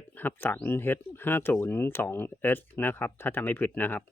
สฮับสันเฮดห้าศูนย์สองเอสนะครับ ถ้าจำไม่ผิดนะครับ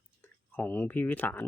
ของพี่วิสาร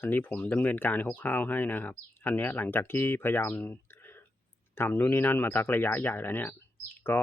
อันนี้ผมดำเนินการคร่าวๆให้นะครับ อันนี้หลังจากที่พยายามทำนู่นนี่นั่นมาสักระยะใหญ่แล้วเนี่ย ก็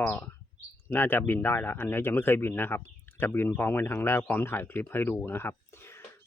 น่าจะบินได้แล้วอันนี้ยังไม่เคยบินนะครับ จะบินพร้อมกันครั้งแรกพร้อมถ่ายคลิปให้ดูนะครับ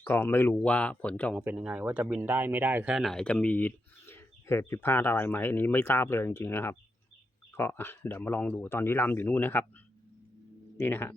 ก็ไม่รู้ว่าผลจะออกมาเป็นยังไง ว่าจะบินได้ไม่ได้แค่ไหนจะมีเหตุผิดพลาดอะไรไหมอันนี้ไม่ทราบเลยจริงๆนะครับ ก็เดี๋ยวมาลองดูตอนนี้ลำอยู่นู่นนะครับ นี่นะฮะ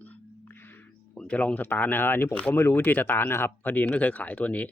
ผมจะลองสตาร์ทนะครับอันนี้ผมก็ไม่รู้วิธีสตาร์ทนะครับ พอดีไม่เคยขายตัวนี้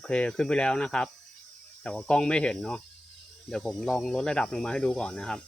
อเคขึ้นไปแล้วนะครับ แต่ว่ากล้องไม่เห็นเนาะเดี๋ยวผมลองลดระดับลงมาให้ดูก่อนนะครับ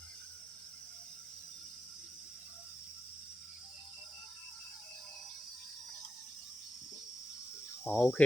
อ๋อโอเค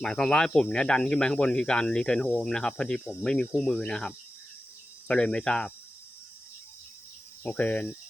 หมายความว่าปุ่มเนี้ยดันขึ้นไปข้างบนคือการ return home นะครับพอดีผมไม่มีคู่มือนะครับ ก็เลยไม่ทราบ โอเค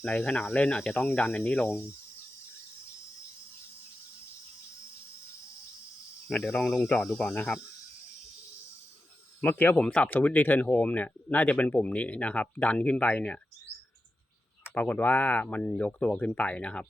ในขณะเล่นอาจจะต้องดันอันนี้ลง อะ เดี๋ยวลองลงจอดดูก่อนนะครับ เมื่อกี้ผมสับสวิตช์ return home เนี่ย น่าจะเป็นปุ่มนี้นะครับ ดันขึ้นไปเนี่ย ปรากฏว่ามันยกตัวขึ้นไปนะครับ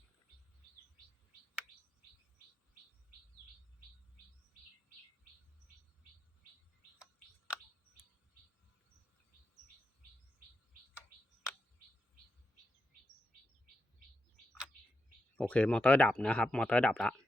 โอเค มอเตอร์ดับนะครับ มอเตอร์ดับละเดี๋ยว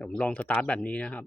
ผมลองสตาร์ทแบบนี้นะครับ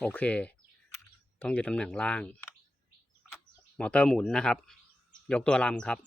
โอเค ต้องอยู่ตำแหน่งล่าง มอเตอร์หมุนนะครับ ยกตัวลำครับ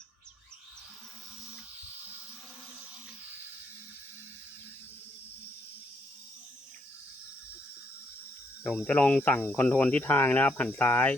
เดี๋ยวผมจะลองสั่งคอนโทรลทิศทางนะครับ หันซ้าย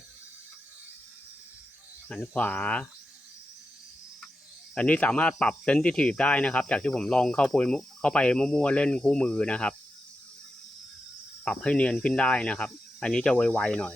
หันขวา อันนี้สามารถปรับเซนซิทีฟได้นะครับ จากที่ผมลองเข้าไปมุเข้าไปมั่วๆเล่นคู่มือนะครับ ปรับให้เนียนขึ้นได้นะครับ อันนี้จะไวๆหน่อย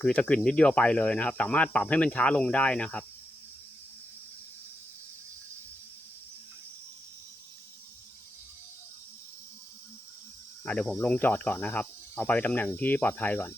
คือจะกลิ่นนิดเดียวไปเลยนะครับ สามารถปรับให้มันช้าลงได้นะครับเดี๋ยวผมลงจอดก่อนนะครับ เอาไปตำแหน่งที่ปลอดภัยก่อน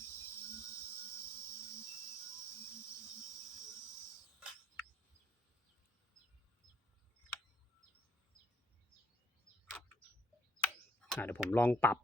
เดี๋ยวผมลองปรับ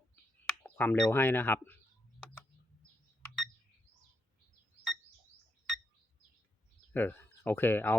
ความเร็วให้นะครับ เออโอเค เอา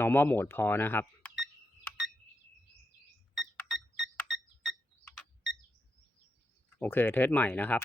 normal mode พอนะครับ โอเค เทสใหม่นะครับ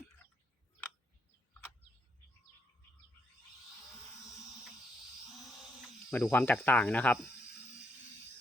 มาดูความแตกต่างนะครับ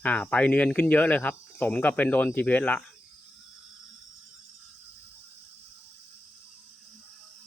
อ่า ไปเนียนขึ้นเยอะเลยครับ สมกับเป็นโดน GPS ละ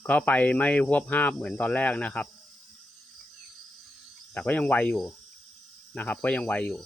ก็ไปไม่พวบภาพเหมือนตอนแรกนะครับ แต่ก็ยังไวอยู่นะครับ ก็ยังไวอยู่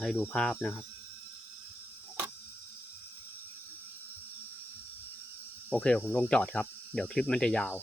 ให้ดูภาพนะครับ โอเค ผมลงจอดครับ เดี๋ยวคลิปมันจะยาว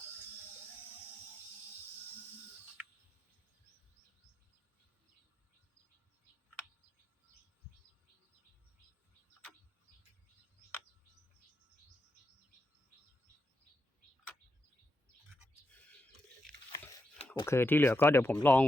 โอเค ที่เหลือก็เดี๋ยวผมลอง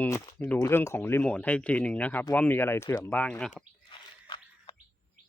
ดูเรื่องของรีโมทให้อีกทีหนึ่งนะครับ ว่ามีอะไรเสื่อมบ้างนะครับ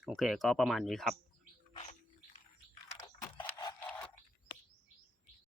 โอเค ก็ประมาณนี้ครับ